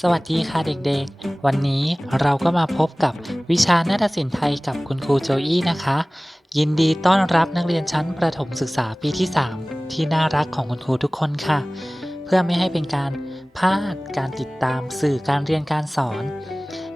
สวัสดีค่ะเด็กๆ วันนี้เราก็มาพบกับวิชานาฏศิลป์ไทยกับคุณครูโจอี้นะคะ ยินดีต้อนรับนักเรียนชั้นประถมศึกษาปีที่ 3 ที่น่ารักของคุณครูทุกคนค่ะ เพื่อไม่ให้เป็นการพลาดการติดตามสื่อการเรียนการสอน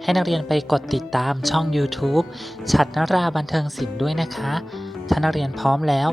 ให้นักเรียนไปกดติดตามช่อง YouTube ชัดนราบันเทิงศิลป์ด้วยนะคะ ถ้านักเรียนพร้อมแล้ว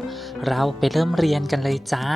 เราไปเริ่มเรียนกันเลยจ้า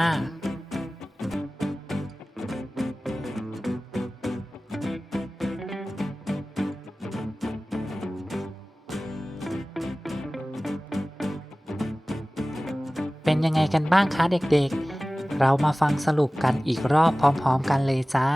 เป็นยังไงกันบ้างคะเด็กๆ เรามาฟังสรุปกันอีกรอบพร้อมๆ กันเลยจ้า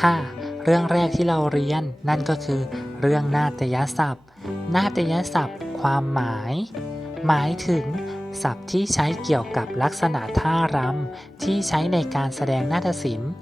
ค่ะ เรื่องแรกที่เราเรียนนั่นก็คือ เรื่องนาฏยศัพท์ นาฏยศัพท์ ความหมาย หมายถึง ศัพท์ที่ใช้เกี่ยวกับลักษณะท่ารำที่ใช้ในการแสดงนาฏศิลป์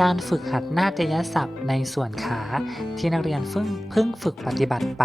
การฝึกหัดนาฏยศัพท์ในส่วนขาที่นักเรียนเพิ่งเพิ่งฝึกปฏิบัติไป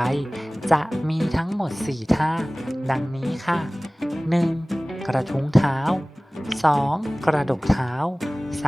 จะมีทั้งหมด 4 ท่า ดังนี้ค่ะ 1. กระทุ้งเท้า 2. กระดกเท้า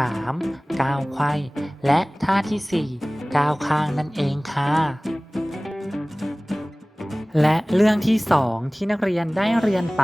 3. ก้าวไขว้และท่าที่ 4 ก้าวข้างนั่นเองค่ะ และเรื่องที่ 2 ที่นักเรียนได้เรียนไป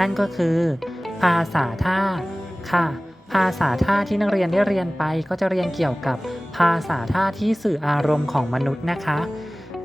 นั่นก็คือ ภาษาท่าค่ะภาษาท่าที่นักเรียนได้เรียนไปก็จะเรียนเกี่ยวกับภาษาท่าที่สื่ออารมณ์ของมนุษย์นะคะ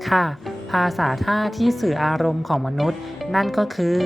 ค่ะ ภาษาท่าที่สื่ออารมณ์ของมนุษย์ นั่นก็คือ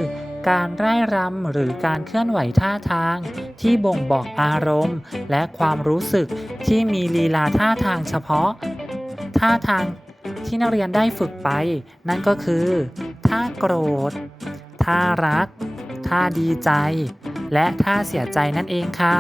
การไร่รำหรือการเคลื่อนไหวท่าทาง ที่บ่งบอกอารมณ์ และความรู้สึกที่มีลีลาท่าทางเฉพาะ ท่าทางที่นักเรียนได้ฝึกไป นั่นก็คือ ท่าโกรธ ท่ารัก ท่าดีใจ และท่าเสียใจนั่นเองค่ะ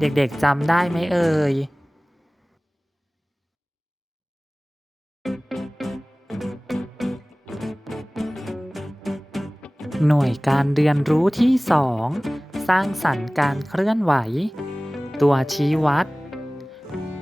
เด็กๆจำได้ไหมเอ่ย หน่วยการเรียนรู้ที่ 2 สร้างสรรค์การเคลื่อนไหว ตัวชี้วัด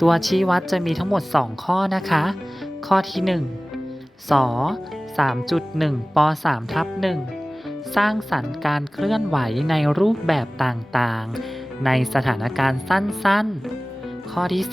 ตัวชี้วัดจะมีทั้งหมด 2 ข้อนะคะ ข้อที่ 1สอ3.1ป3ทับ1สร้างสรรค์การเคลื่อนไหวในรูปแบบต่างๆ ในสถานการณ์สั้นๆ ข้อที่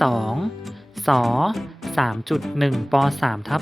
2สอ3.1ป3ทับ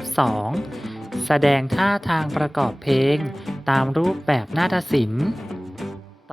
2แสดงท่าทางประกอบเพลง ตามรูปแบบนาฏศิลป์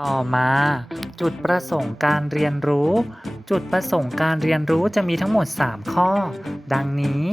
ต่อมาจุดประสงค์การเรียนรู้ จุดประสงค์การเรียนรู้จะมีทั้งหมด 3 ข้อ ดังนี้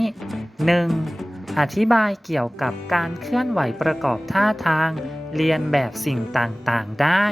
1. อธิบายเกี่ยวกับการเคลื่อนไหวประกอบท่าทาง เรียนแบบสิ่งต่างๆได้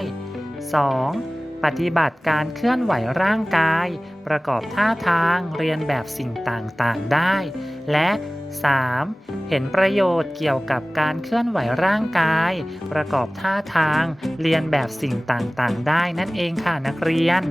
2. ปฏิบัติการเคลื่อนไหวร่างกาย ประกอบท่าทาง เรียนแบบสิ่งต่างๆได้ และ 3. เห็นประโยชน์เกี่ยวกับการเคลื่อนไหวร่างกาย ประกอบท่าทาง เรียนแบบสิ่งต่างๆ ได้นั่นเองค่ะนักเรียน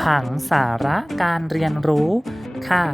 ผังสาระการเรียนรู้ค่ะ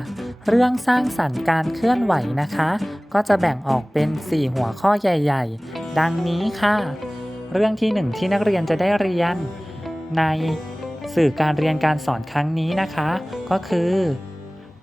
เรื่องสร้างสรรค์การเคลื่อนไหวนะคะ ก็จะแบ่งออกเป็น 4 หัวข้อใหญ่ ๆ ดังนี้ค่ะ เรื่องที่ 1 ที่นักเรียนจะได้เรียนใน สื่อการเรียนการสอนครั้งนี้นะคะ ก็คือ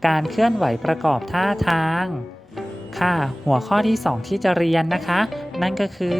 การเคลื่อนไหวประกอบท่าทาง ค่ะ หัวข้อที่ 2 ที่จะเรียนนะคะ นั่นก็คือ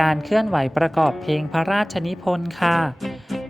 การเคลื่อนไหวประกอบเพลงพระราชนิพนธ์ค่ะ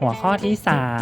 หัวข้อที่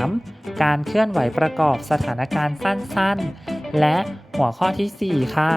3 การเคลื่อนไหวประกอบสถานการณ์สั้นๆ และหัวข้อทีสี่4 ค่ะ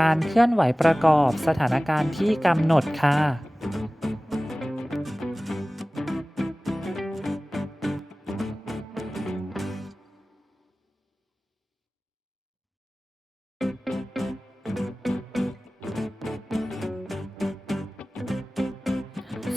การเคลื่อนไหวประกอบสถานการณ์ที่กำหนดค่ะ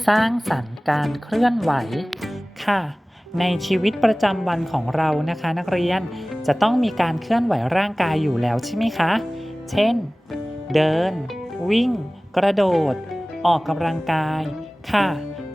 สร้างสรรค์การเคลื่อนไหวค่ะ ในชีวิตประจำวันของเรานะคะ นักเรียนจะต้องมีการเคลื่อนไหวร่างกายอยู่แล้วใช่ไหมคะ เช่น เดิน วิ่ง กระโดด ออกกำลังกายค่ะ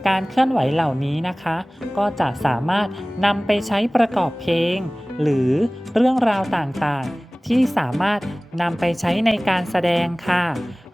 การเคลื่อนไหวเหล่านี้นะคะ ก็จะสามารถนำไปใช้ประกอบเพลง หรือเรื่องราวต่างๆ ที่สามารถนำไปใช้ในการแสดงค่ะ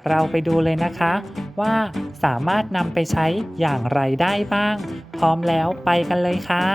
เราไปดูเลยนะคะ ว่าสามารถนำไปใช้อย่างไรได้บ้าง พร้อมแล้วไปกันเลยค่ะ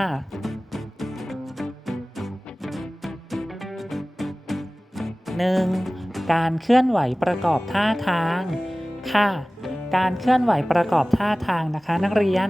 1. การเคลื่อนไหวประกอบท่าทางค่ะ การเคลื่อนไหวประกอบท่าทางนะคะ นักเรียน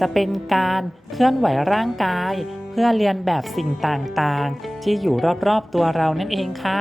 จะเป็นการเคลื่อนไหวร่างกาย เพื่อเรียนแบบสิ่งต่างๆ ที่อยู่รอบๆตัวเรานั่นเองค่ะ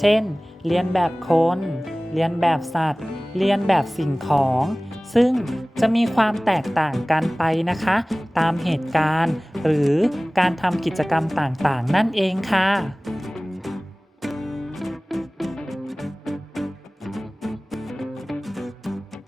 เช่น เรียนแบบคน เรียนแบบสัตว์ เรียนแบบสิ่งของ ซึ่งจะมีความแตกต่างกันไปนะคะ ตามเหตุการณ์ หรือการทำกิจกรรมต่างๆ นั่นเองค่ะ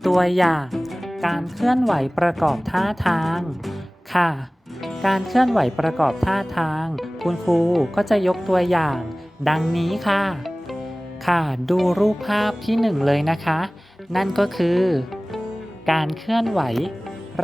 ตัวอย่างการเคลื่อนไหวประกอบท่าทาง ค่ะ การเคลื่อนไหวประกอบท่าทาง คุณครูก็จะยกตัวอย่าง ดังนี้ค่ะ ค่ะ ดูรูปภาพที่หนึ่งเลยนะคะ นั่นก็คือ การเคลื่อนไหว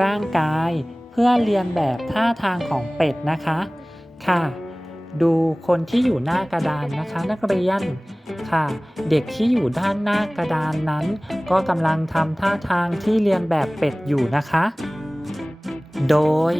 ร่างกาย เพื่อเรียนแบบท่าทางของเป็ดนะคะ ค่ะ ดูคนที่อยู่หน้ากระดานนะคะ นักเรียนค่ะ เด็กที่อยู่ด้านหน้ากระดานนั้น ก็กำลังทำท่าทางที่เรียนแบบเป็ดอยู่นะคะ โดย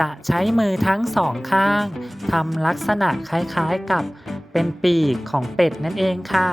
จะใช้มือทั้งสองข้างทำลักษณะคล้ายๆกับเป็นปีกของเป็ดนั่นเองค่ะ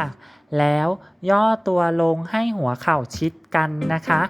แล้วย่อตัวลงให้หัวเข่าชิดกันนะคะ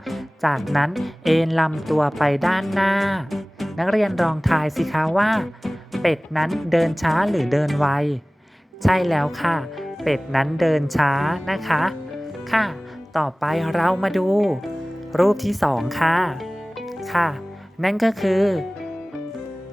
จากนั้นเอนลำตัวไปด้านหน้า นักเรียนลองทายสิคะว่า เป็ดนั้นเดินช้าหรือเดินไว ใช่แล้วค่ะ เป็ดนั้นเดินช้านะคะ ค่ะ ต่อไปเรามาดู รูปที่สองค่ะ ค่ะ นั่นก็คือ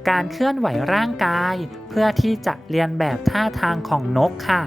การเคลื่อนไหวร่างกายเพื่อที่จะเรียนแบบท่าทางของนกค่ะ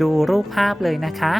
ดูรูปภาพเลยนะคะ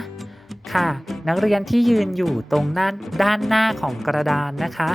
ค่ะ นักเรียนที่ยืนอยู่ตรงด้านด้านหน้าของกระดานนะคะ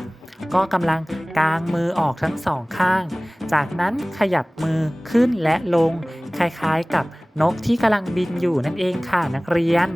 ก็กำลังกางมือออกทั้งสองข้าง จากนั้นขยับมือขึ้นและลง คล้ายๆกับนกที่กำลังบินอยู่นั่นเองค่ะนักเรียน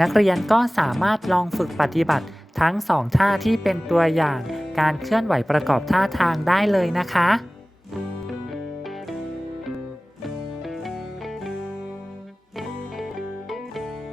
นักเรียนก็สามารถลองฝึกปฏิบัติทั้งสองท่าที่เป็นตัวอย่าง การเคลื่อนไหวประกอบท่าทางได้เลยนะคะ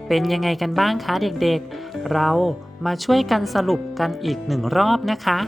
เป็นยังไงกันบ้างคะเด็กๆ เรามาช่วยกันสรุปกันอีกหนึ่งรอบนะคะ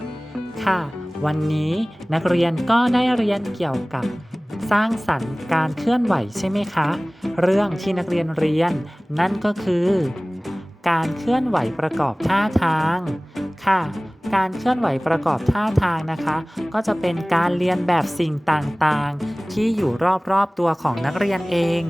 ค่ะ วันนี้นักเรียนก็ได้เรียนเกี่ยวกับ สร้างสรรค์การเคลื่อนไหวใช่ไหมคะ เรื่องที่นักเรียนเรียน นั่นก็คือ การเคลื่อนไหวประกอบท่าทาง ค่ะ การเคลื่อนไหวประกอบท่าทางนะคะ ก็จะเป็นการเรียนแบบสิ่งต่างๆ ที่อยู่รอบๆตัวของนักเรียนเอง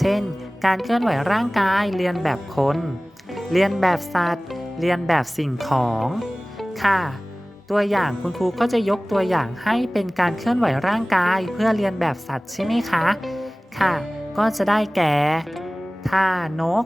เช่น การเคลื่อนไหวร่างกายเรียนแบบคน เรียนแบบสัตว์ เรียนแบบสิ่งของ ค่ะ ตัวอย่างคุณครูก็จะยกตัวอย่างให้เป็นการเคลื่อนไหวร่างกายเพื่อเรียนแบบสัตว์ใช่ไหมคะ ค่ะ ก็จะได้แก่ท่านก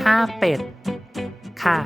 ท่าเป็ด ค่ะ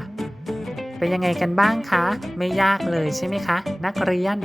เป็นยังไงกันบ้างคะ ไม่ยากเลยใช่ไหมคะ นักเรียน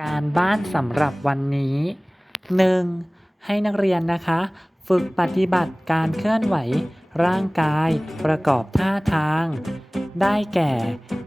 การบ้านสำหรับวันนี้ 1. ให้นักเรียนนะคะ ฝึกปฏิบัติการเคลื่อนไหว ร่างกายประกอบท่าทาง ได้แก่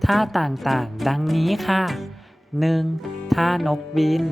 ท่าต่างๆ ดังนี้ค่ะ 1. ท่านกบิน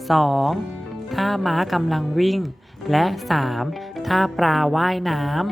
2. ท่าม้ากำลังวิ่ง และ 3. ท่าปลาว่ายน้ำ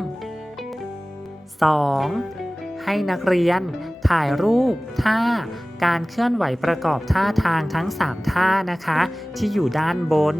2. ให้นักเรียนถ่ายรูปท่าการเคลื่อนไหวประกอบท่าทางทั้ง 3 ท่านะคะ ที่อยู่ด้านบน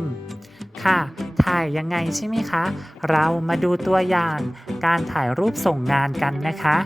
ค่ะ ถ่ายยังไงใช่ไหมคะ เรามาดูตัวอย่างการถ่ายรูปส่งงานกันนะคะ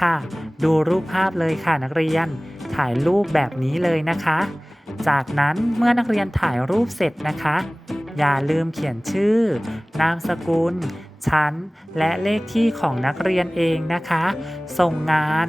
ค่ะ ดูรูปภาพเลยค่ะนักเรียน ถ่ายรูปแบบนี้เลยนะคะ จากนั้นเมื่อนักเรียนถ่ายรูปเสร็จนะคะ อย่าลืมเขียนชื่อ นามสกุล ชั้น และเลขที่ของนักเรียนเองนะคะ ส่งงาน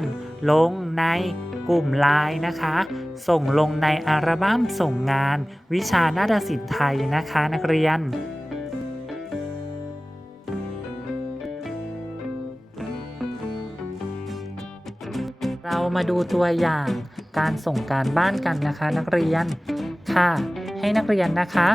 ลงในกลุ่มไลน์นะคะ ส่งลงในอัลบั้มส่งงาน วิชานาฏศิลป์ไทยนะคะ นักเรียนเรามาดูตัวอย่าง การส่งการบ้านกันนะคะ นักเรียน ค่ะ ให้นักเรียนนะคะ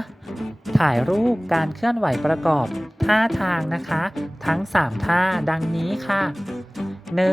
ถ่ายรูปการเคลื่อนไหวประกอบท่าทางนะคะ ทั้ง 3 ท่าดังนี้ค่ะ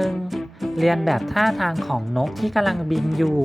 1. เรียนแบบท่าทางของนกที่กำลังบินอยู่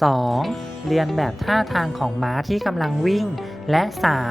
2. เรียนแบบท่าทางของม้าที่กำลังวิ่ง และ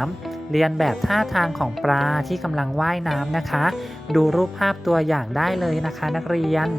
3. เรียนแบบท่าทางของปลาที่กำลังว่ายน้ำนะคะ ดูรูปภาพตัวอย่างได้เลยนะคะ นักเรียน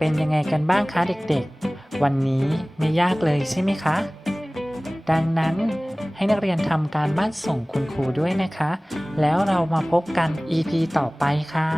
เป็นยังไงกันบ้างคะเด็กๆ วันนี้ไม่ยากเลยใช่ไหมคะ ดังนั้นให้นักเรียนทำการบ้านส่งคุณครูด้วยนะคะ แล้วเรามาพบกัน EP ต่อไปค่ะ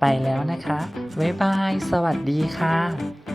ไปแล้วนะคะ บ๊ายบาย สวัสดีค่ะ